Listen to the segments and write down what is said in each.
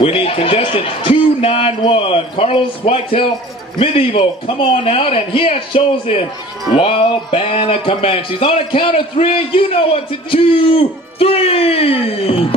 We need contestant 291, Carlos Whitetail Mendivel. Come on out, and he has chosen Wild Band of Comanches. On a count of three, you know what to do. Two, three.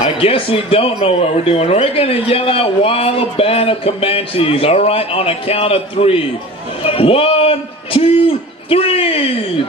I guess we don't know what we're doing. We're going to yell out Wild Band of Comanches. All right, on a count of three. One, two, three.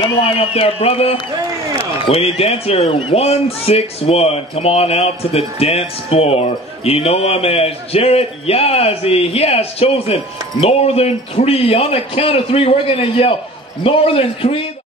Come along up there, brother. We need dancer 161. Come on out to the dance floor. You know him as Jarrett Yazzie. He has chosen Northern Cree. On the count of three, we're going to yell Northern Cree.